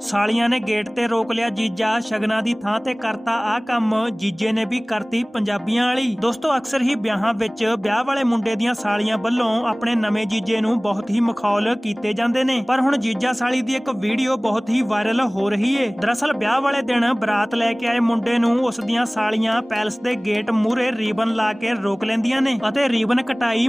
ਸਾਲੀਆਂ ਨੇ ਗੇਟ ਤੇ ਰੋਕ ਲਿਆ, ਜੀਜਾ ਸ਼ਗਨਾਂ ਦੀ ਥਾਂ ਤੇ ਕਰਤਾ ਆ ਕੰਮ। ਜੀਜੇ ਨੇ ਵੀ ਕਰਤੀ ਪੰਜਾਬੀਆਂ ਵਾਲੀ। ਦੋਸਤੋ, ਅਕਸਰ ਹੀ ਵਿਆਹਾਂ ਵਿੱਚ ਵਿਆਹ ਵਾਲੇ ਮੁੰਡੇ ਦੀਆਂ ਸਾਲੀਆਂ ਵੱਲੋਂ ਆਪਣੇ ਨਵੇਂ ਜੀਜੇ ਨੂੰ ਬਹੁਤ ਹੀ ਮਖੌਲ ਕੀਤੇ ਜਾਂਦੇ ਨੇ। ਪਰ ਹੁਣ ਜੀਜਾ ਸਾਲੀ ਦੀ ਇੱਕ ਵੀਡੀਓ ਬਹੁਤ ਹੀ ਵਾਇਰਲ ਹੋ ਰਹੀ ਏ। ਦਰਅਸਲ, ਵਿਆਹ ਵਾਲੇ ਦਿਨ ਬਰਾਤ ਲੈ ਕੇ ਆਏ ਮੁੰਡੇ ਨੂੰ ਉਸ ਦੀਆਂ ਸਾਲੀਆਂ ਪੈਲਸ ਦੇ ਗੇਟ ਮੂਹਰੇ ਰੀਬਨ ਲਾ ਕੇ ਰੋਕ ਲੈਂਦੀਆਂ ਨੇ ਅਤੇ ਰੀਬਨ ਕਟਾਈ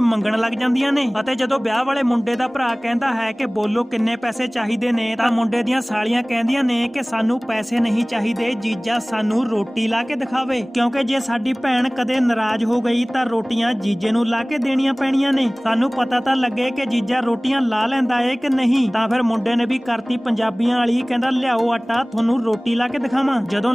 ਮੰਗਣ ਲੱਗ ਜਾਂਦੀਆਂ ਨੇ। ਅਤੇ ਜਦੋਂ ਵਿਆਹ ਵਾਲੇ ਮੁੰਡੇ ਦਾ ਭਰਾ ਕਹਿੰਦਾ ਹੈ ਕਿ ਬੋਲੋ ਕਿੰਨੇ ਪੈਸੇ ਚਾਹੀਦੇ ਨੇ ਤਾਂ ਮੁੰਡੇ ਦੀਆਂ ਸਾਲੀਆਂ ਕਹਿੰਦੀਆਂ ਨੇ ਕਿ ਸਾਨੂੰ ਪੈਸੇ ਨਹੀਂ ਚਾਹੀਦੇ, ਜੀਜਾ ਸਾਨੂੰ ਰੋਟੀ ਲਾ ਕੇ ਦਿਖਾਵੇ। ਕਿਉਂਕਿ ਜੇ ਸਾਡੀ ਭੈਣ ਕਦੇ ਨਾਰਾਜ਼ ਹੋ ਗਈ ਤਾਂ ਰੋਟੀਆਂ ਜੀਜੇ ਨੂੰ ਲਾ ਕੇ ਦੇਣੀਆਂ ਪੈਣੀਆਂ ਨੇ। ਸਾਨੂੰ ਪਤਾ ਤਾਂ ਲੱਗੇ ਕਿ ਜੀਜਾ ਰੋਟੀਆਂ ਲਾ ਲੈਂਦਾ ਏ ਕਿ ਨਹੀਂ। ਤਾਂ ਫਿਰ ਮੁੰਡੇ ਨੇ ਵੀ ਕਰਤੀ ਪੰਜਾਬੀਆਂ ਵਾਲੀ, ਕਹਿੰਦਾ, ਲਿਆਓ ਆਟਾ, ਤੁਹਾਨੂੰ ਰੋਟੀ ਲਾ ਕੇ ਦਿਖਾਵਾਂ। ਜਦੋਂ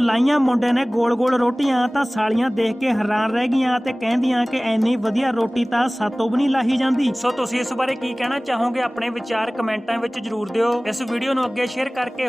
ਲਾਈਆਂ ਮੁੰਡੇ ਨੇ ਗੋਲ-ਗੋਲ ਰੋਟੀਆਂ, ਤਾਂ ਸਾਲੀਆਂ ਦੇਖ ਕੇ ਹੈਰਾਨ ਰਹਿ ਗਈਆਂ ਤੇ ਕਹਿੰਦੀਆਂ ਕਿ ਐਨੀ ਵਧੀਆ ਰੋਟੀ ਤਾਂ ਸਾਤੋਂ ਵੀ ਨਹੀਂ ਲਾਹੀ ਜਾਂਦੀ। ਸੋ ਤੁਸੀਂ ਇਸ ਬਾਰੇ ਕੀ ਕਹਿਣਾ ਚਾਹੋਗੇ? ਆਪਣੇ ਵਿਚਾਰ ਕਮੈਂਟਾਂ ਵਿੱਚ ਜਰੂਰ ਦਿਓ। ਇਸ ਵੀਡੀਓ ਨੂੰ ਅੱਗੇ ਸ਼ੇਅਰ ਕਰਕੇ